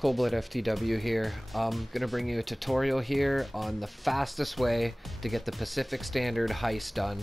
Coldblood FTW here. I'm gonna bring you a tutorial here on the fastest way to get the Pacific Standard heist done.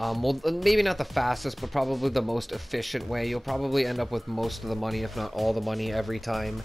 Um, well, maybe not the fastest, but probably the most efficient way. You'll probably end up with most of the money, if not all the money, every time.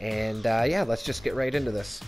And uh, yeah, let's just get right into this.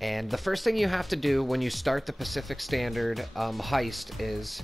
And the first thing you have to do when you start the Pacific Standard um, heist is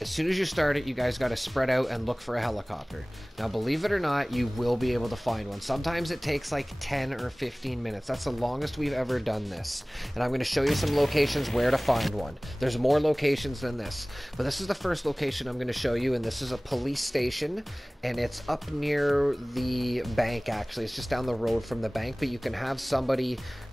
as soon as you start it, you guys got to spread out and look for a helicopter. Now, believe it or not, you will be able to find one. Sometimes it takes like 10 or 15 minutes. That's the longest we've ever done this. And I'm going to show you some locations where to find one. There's more locations than this. But this is the first location I'm going to show you, and this is a police station, and it's up near the bank, actually. It's just down the road from the bank, but you can have somebody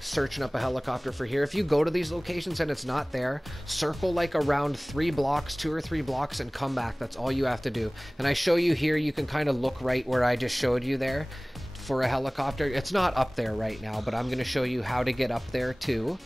searching up a helicopter for here. If you go to these locations and it's not there, circle like around three blocks, two or three blocks, and come back. That's all you have to do. And I show you here, you can kind of look right where I just showed you there for a helicopter. It's not up there right now, but I'm going to show you how to get up there too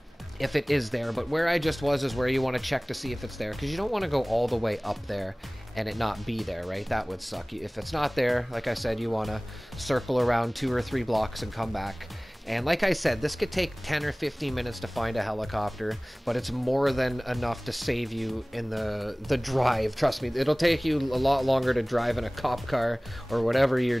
if it is there. But where I just was is where you want to check to see if it's there because you don't want to go all the way up there and it not be there, right? That would suck. If it's not there, like I said, you want to circle around two or three blocks and come back. And like I said, this could take 10 or 15 minutes to find a helicopter, but it's more than enough to save you in the the drive. Trust me, it'll take you a lot longer to drive in a cop car or whatever you're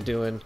doing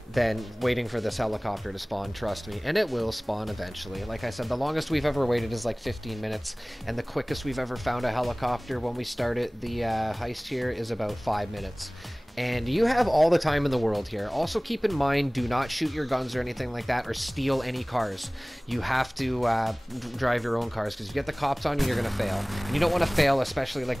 than waiting for this helicopter to spawn, trust me. And it will spawn eventually. Like I said, the longest we've ever waited is like 15 minutes, and the quickest we've ever found a helicopter when we started the uh, heist here is about 5 minutes. And you have all the time in the world here. Also keep in mind, do not shoot your guns or anything like that, or steal any cars. You have to uh, drive your own cars, because if you get the cops on you, you're going to fail. And you don't want to fail, especially like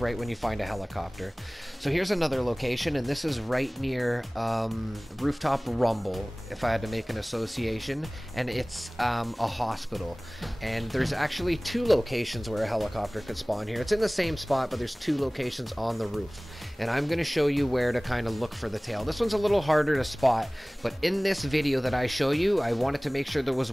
right when you find a helicopter. So here's another location, and this is right near um, Rooftop Rumble, if I had to make an association, and it's um, a hospital. And there's actually two locations where a helicopter could spawn here. It's in the same spot, but there's two locations on the roof. And I'm going to show you where to kind of look for the tail. This one's a little harder to spot, but in this video that I show you, I wanted to make sure there was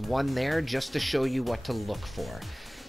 one there just to show you what to look for.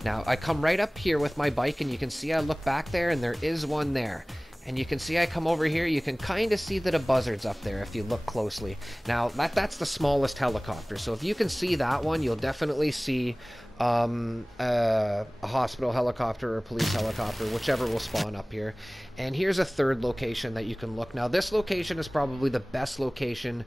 Now, I come right up here with my bike, and you can see I look back there, and there is one there. And you can see I come over here, you can kind of see that a buzzard's up there if you look closely. Now, that that's the smallest helicopter, so if you can see that one, you'll definitely see um, uh, a hospital helicopter or a police helicopter, whichever will spawn up here. And here's a third location that you can look. Now, this location is probably the best location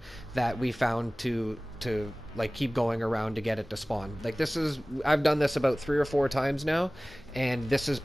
that we found to to like keep going around to get it to spawn. Like this is I've done this about three or four times now, and this is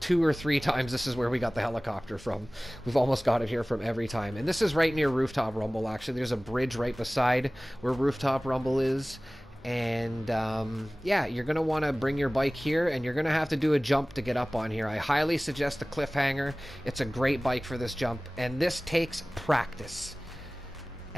two or three times this is where we got the helicopter from. We've almost got it here from every time. And this is right near Rooftop Rumble, actually. There's a bridge right beside where Rooftop Rumble is. And um, yeah, you're going to want to bring your bike here and you're going to have to do a jump to get up on here. I highly suggest the Cliffhanger. It's a great bike for this jump. And this takes practice.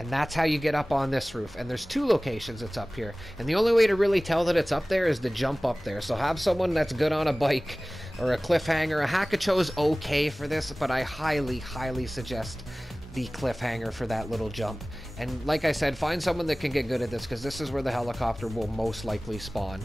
And that's how you get up on this roof. And there's two locations it's up here. And the only way to really tell that it's up there is to jump up there. So have someone that's good on a bike or a cliffhanger. A Hakucho's okay for this, but I highly, highly suggest the cliffhanger for that little jump. And like I said, find someone that can get good at this because this is where the helicopter will most likely spawn.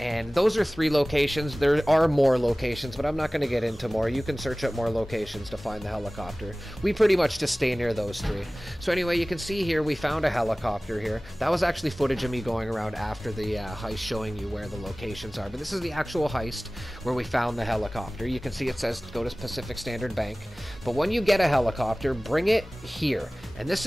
And those are three locations. There are more locations, but I'm not going to get into more. You can search up more locations to find the helicopter. We pretty much just stay near those three. So anyway, you can see here, we found a helicopter here. That was actually footage of me going around after the uh, heist showing you where the locations are. But this is the actual heist where we found the helicopter. You can see it says go to Pacific Standard Bank. But when you get a helicopter, bring it here. And this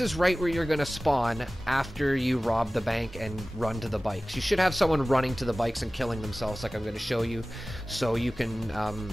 is right where you're going to spawn after you rob the bank and run to the bikes. You should have someone running to the bikes and killing themselves like I'm going to show you. So you can um,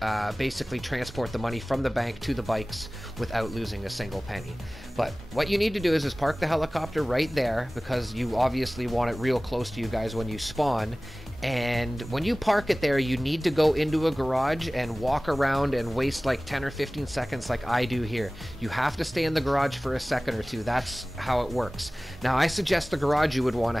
uh, basically transport the money from the bank to the bikes without losing a single penny. But what you need to do is, is park the helicopter right there because you obviously want it real close to you guys when you spawn. And when you park it there, you need to go into a garage and walk around and waste like 10 or 15 seconds like I do here. You have to stay in the garage for a second or two. That's how it works. Now, I suggest the garage you would want to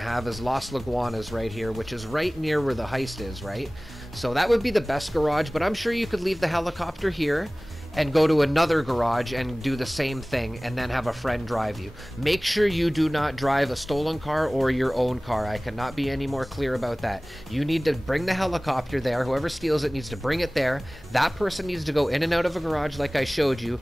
have is Las Lagunas right here, which is right near where the heist is, right? So that would be the best garage, but I'm sure you could leave the helicopter here and go to another garage and do the same thing and then have a friend drive you. Make sure you do not drive a stolen car or your own car. I cannot be any more clear about that. You need to bring the helicopter there. Whoever steals it needs to bring it there. That person needs to go in and out of a garage like I showed you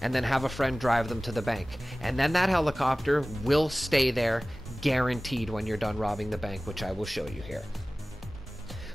and then have a friend drive them to the bank. And then that helicopter will stay there guaranteed when you're done robbing the bank, which I will show you here.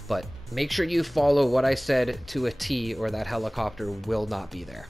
But make sure you follow what I said to a T or that helicopter will not be there.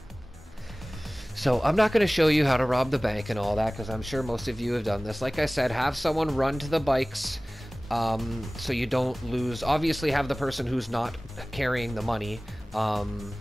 So I'm not going to show you how to rob the bank and all that because I'm sure most of you have done this. Like I said, have someone run to the bikes um, so you don't lose. Obviously, have the person who's not carrying the money um,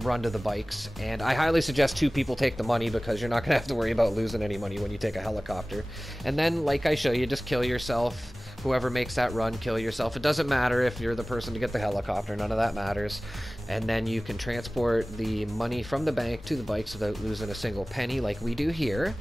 run to the bikes. And I highly suggest two people take the money because you're not going to have to worry about losing any money when you take a helicopter. And then, like I show you, just kill yourself whoever makes that run, kill yourself. It doesn't matter if you're the person to get the helicopter, none of that matters. And then you can transport the money from the bank to the bikes without losing a single penny like we do here.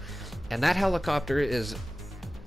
And that helicopter is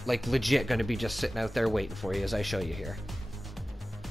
like legit going to be just sitting out there waiting for you as I show you here.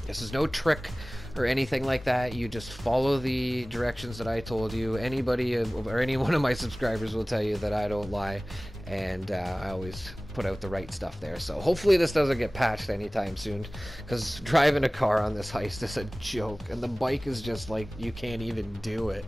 This is no trick or anything like that. You just follow the directions that I told you. Anybody or any one of my subscribers will tell you that I don't lie, and uh, I always put out the right stuff there. So hopefully this doesn't get patched anytime soon, because driving a car on this heist is a joke, and the bike is just like you can't even do it.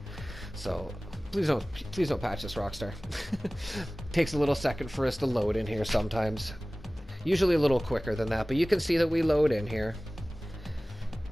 So please don't please don't patch this Rockstar. Takes a little second for us to load in here sometimes. Usually a little quicker than that, but you can see that we load in here.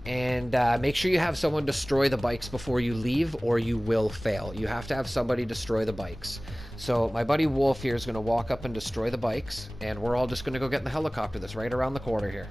And uh, make sure you have someone destroy the bikes before you leave, or you will fail. You have to have somebody destroy the bikes. So my buddy Wolf here is going to walk up and destroy the bikes, and we're all just going to go get in the helicopter that's right around the corner here.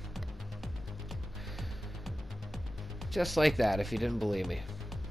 Just like that, if you didn't believe me.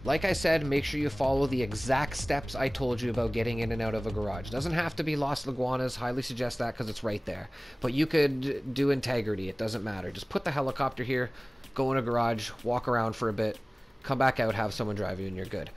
Like I said, make sure you follow the exact steps I told you about getting in and out of a garage. Doesn't have to be Los Lagunas. Highly suggest that because it's right there. But you could do integrity. It doesn't matter. Just put the helicopter here, go in a garage, walk around for a bit, come back out, have someone drive you, and you're good.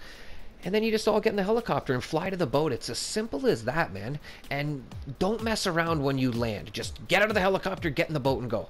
And then you just all get in the helicopter and fly to the boat. It's as simple as that, man. And don't mess around when you land. Just get out of the helicopter, get in the boat, and go.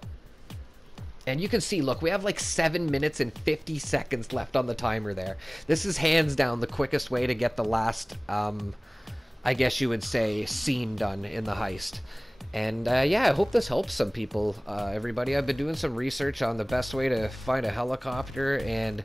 And you can see, look, we have like 7 minutes and 50 seconds left on the timer there. This is hands down the quickest way to get the last, um, I guess you would say, scene done in the heist. And uh, yeah, I hope this helps some people, uh, everybody. I've been doing some research on the best way to find a helicopter, and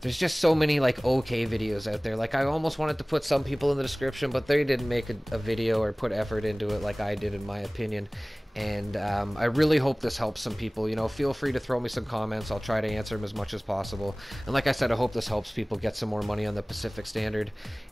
there's just so many like okay videos out there. Like I almost wanted to put some people in the description, but they didn't make a, a video or put effort into it like I did, in my opinion and um, I really hope this helps some people. You know, feel free to throw me some comments. I'll try to answer them as much as possible. And like I said, I hope this helps people get some more money on the Pacific Standard.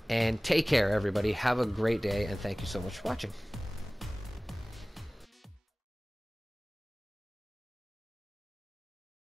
And take care, everybody. Have a great day, and thank you so much for watching.